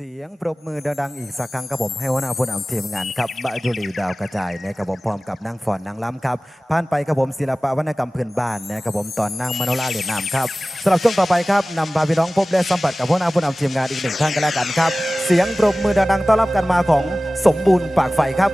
เสียงปรบมือดังๆอีกสักครั้งครับผมให้วน้าผู้นำทีมงานครับบะจุลีดาวกระจายนะครับผมพร้อมกับนางฟอนนางล้ำครับผ่านไปครับผมศิลปะวรรณกรรมพื้นบ้านนะครับผมตอนนางมโนราเหรียญนามครับสำหรับช่วงต่อไปครับนำพาพี่น้องพบและสัมผัสกับวน้าผู้นำทีมงานอีกหนึ่งท่านกันแล้วกันครับ เสียงปรบมือดังๆต้อนรับกันมาของสมบูรณ์ปากไฟครับ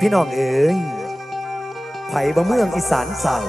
พี่น้องเอ๋ยไผ่บะเมืองอีสานสั่ง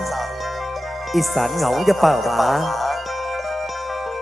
อีสานเหงาจะเป่าหวา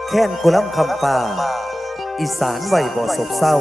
แค้นกุล้ำคำป่า อีสานไหวบ่ศบเศร้า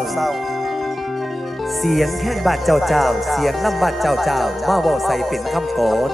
เสียงแค้นบาดเจ้าเจ้า เสียงน้ำบาดเจ้าเจ้ามาบ่ใส่เป็นคำกร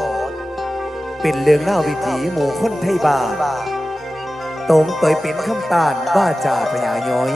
เป็นเรื่องเล่าวิถีหมู่คนไทยบ้านตรงเตยเป็นคำตานบ้าจ่าพญาย้อย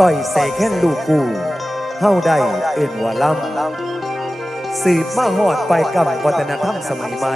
ต่อยใส่แค้นลูกกูเฮาได้เอื่นว่าล่ำสืบมาหอดไปกับวัฒนธรรมสมัยไหม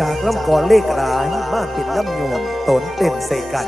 จากลำกรเลขร้ายมาเป็นลำโยนตนเต้นใส่กัน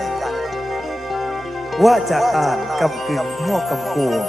ว่าจากอ่านกำกึ่งพ่อกำกวง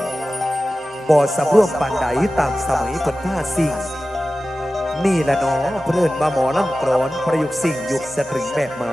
บ่อสำร่วมปันใดตามสมัยคนท่าสิ่ง นี่ละเน้อเพื่อนมาหมอลำกรอนประยุกต์สิ่งยุคสตรึงแบบไหม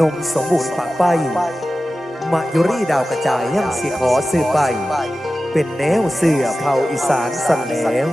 นมสมบูรณ์ปากไปมายุรีดาวกระจายยังสิขอซื้อไป เป็นแนวเสือเผาอีสานสั่นแล้ว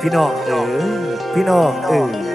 พี่น้องเอ๋ยพี่น้องเอ๋ย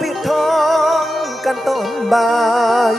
ปิดทองกันตอนบ่าย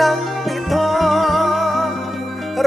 นั่งปิดทอง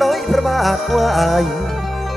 ร้อยพระบาทไหว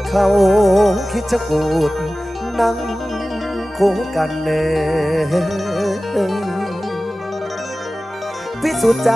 เขาคิดจะกูดนั่งคู่กันแน่พิสูจน์ใจ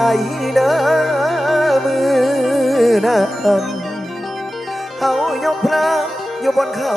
เด้อมือนั้นเฮายกพระอยู่บนเขา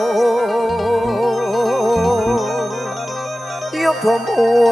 กถ่วมหัว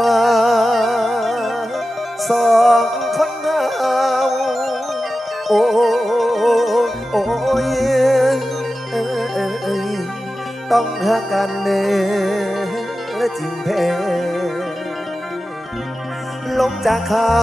สองคนเฮาโอ้โอ้ยต้องหากันเน่จริงแพ้ลงจากเขา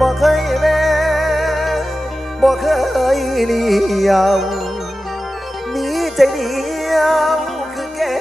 บ่เคยแม่บ่เคยเลี้ยวมีใจเดียวคือแก้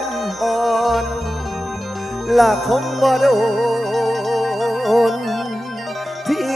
มอ่อน ลาคงบ่โดนพี่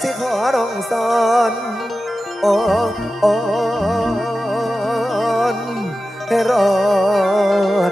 สิขอร้องสอนอ่อนออนให้รอ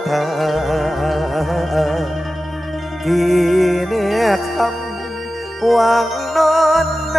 ทาพี่เนี่ยคำหวังนอนน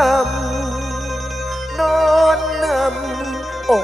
ำนอนนำโอ้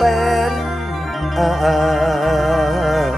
เด้อแฟนอาย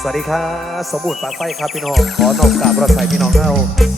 สวัสดีครับสมบูรณ์ปากไฟครับพี่น้อง ขอนอบกราบรถไฟพี่น้องเฮา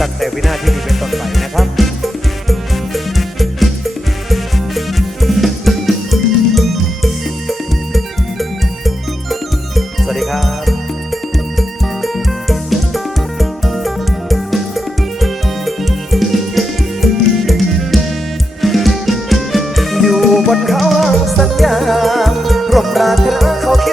ตั้งแต่วินาทีนี้เป็นต้นไปนะครับ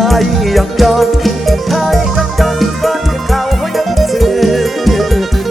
ไทยยังย้อนไทยยังย้อนเฟินขึ้นเขาเขายังซื้อ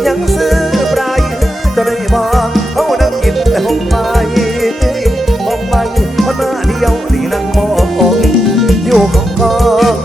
ยังซื้อปลายจะได้บอกเขานั่งกินแต่ห้องไปห้องไปคนมาดีดียวดีนั่งมองอยู่ของกอง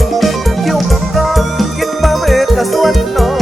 อยู่ของกองกินปลาเม็ดละส่วนน้อ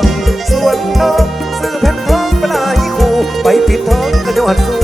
งส่วนน้องซื้อแผ่นทองปลายคู่ไปปิดทองกระยอดสู้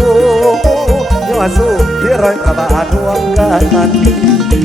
ยอดสู้ที่ร้อยกระบาทรวมกัน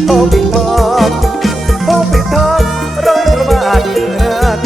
โอ้ปิดทองโอ้ปิดทองร้อยกระบาทรัก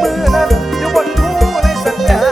มือนั้นอยู่บนภูในสัญญา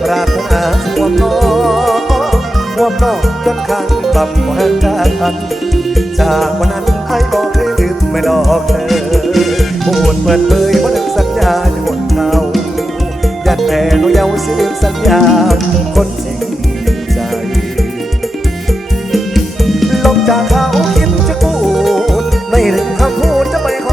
ปรารถนาสวน้องสวน้องจนข้างบำหัวกันจากวันนั้นไอ้บอกให้ลืมไม่หลอกเธอพูดเปิดเผยว่าถึงสัญญาจะหมดเขายัดแต่เราเยาว์สืบสัญญาคนจริง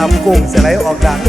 ตำกุ้งเสยไหลออกดัง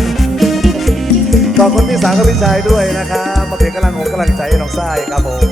ขอบคุณพี่สาวกับพี่ชายด้วยนะครับมาเป็นกำลังอกกำลังใจน้องทรายครับผม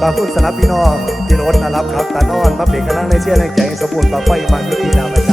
ขอบคุณสนับพี่น้องที่รถนะครับครับตานอนมาเป็นกำลังในเชื่อแรงใจสมบูรณ์ต่อไปมาที่ดาวกระ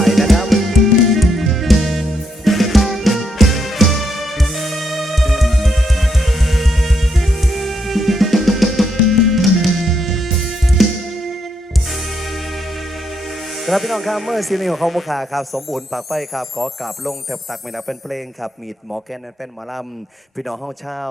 ครับพี่น้องครับเมื่อซีรีของเขามุขาครับสมบูรณ์ปากไปครับขอกราบลงแถบตักไม่นับเป็นเพลงครับมีดหมอแกนเป็นหมอลำพี่น้องเฮาเช่า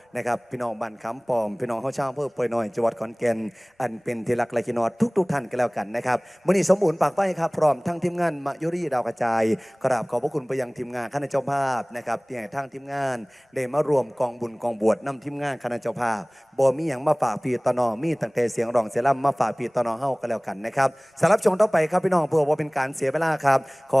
นะครับพี่น้องบ้านคำปอม พี่น้องเฮาเช่าเพื่อป่วยน้อยจังหวัดขอนแก่นอันเป็นที่รักและกินอดทุกทุก ๆ ท่านกันแล้วกันนะครับมื่อนี้สมบูรณ์ปากไปครับพร้อมทั้งทีมงานมายุรีดาวกระจายกราบขอบพระคุณไปยังทีมงานคณะเจ้าภาพนะครับที่ให้ทางทีมงานได้มารวมกองบุญกองบวชนำทีมงานคณะเจ้าภาพบ่มีหยังมาฝากพี่ตนอมีตั้งแต่เสียงร้องเสียงล่ำมาฝากพี่ตนอเฮากันแล้วกันนะครับสำหรับชมต่อไปครับพี่น้องเพื่อว่าเป็นการเสียเวลาครับ ขอ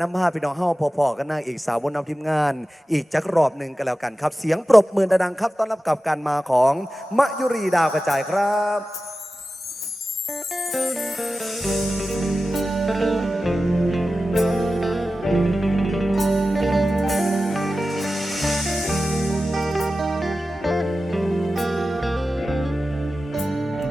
น้ำภาพพี่น้องเฮาพอๆกันหน้าอีกสาวบนน้ำทีมงาน อีกจักรอบหนึ่งกันแล้วกันครับ เสียงปรบมือดังครับต้อนรับกับการมาของมะยุรีดาวกระจายครับก่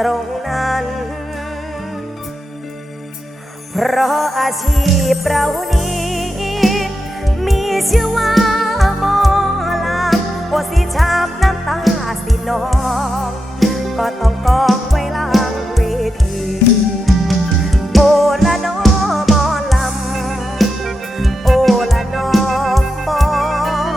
ตรงนั้น เพราะอาชีพเรานี้ มีชื่อว่า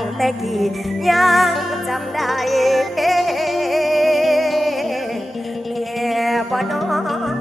ตั้งแต่กี่ยังจำได้แม่บ่น้อง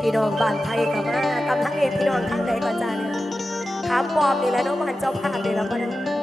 พี่น้องบ้านไทยกับมากับทั้งเอกพี่น้องทั้งใดก็จ้าเนี่ยถามปอมนี่แหละเน้องบ้านเจ้าภาพนี่แหละก็น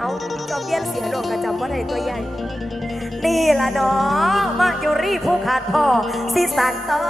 เอาเจ้าเบี้ยนเสียโลกกระจำว่าใดตัวใหญ่ นี่ละเนาะมาอยู่รีผู้ขาดพ่อสิสันต่อ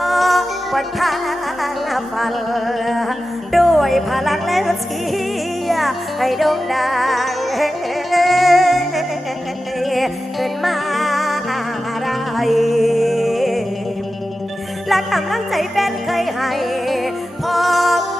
วันทางฟันด้วยพลังและเชียให้โด่งดังขึ้นมาอะได้และกำลังใจเป็นเคยให้พร้อ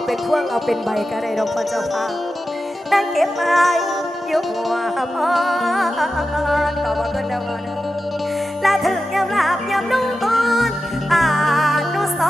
เอาเป็นพ่วงเอาเป็นใบก็ได้ดอกพอเจ้าพานั่งเก็บไม้ยกหัวพอนก็บอกกันเดาเดาแล้วถึงยามลาบยามนุ่งกอนอานุส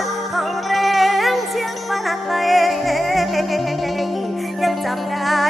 รของเรียงเชียงฟ้าไปยังจำได้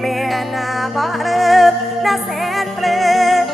แม่นาบ่เริ่มนาแสนเปลือ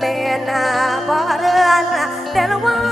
แม่นาบ่เรือนแต่ละวัน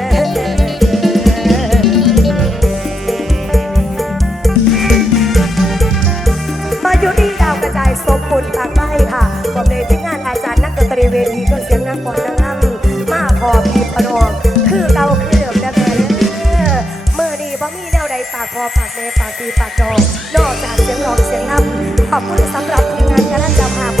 พอปากเม่ปากตีปากดอกนอกจากเสียงร้องเสียงนำขอบคุณสำหรับทีมงานการันจำหา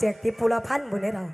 แจกติปุระพันธ์บุญให้เรา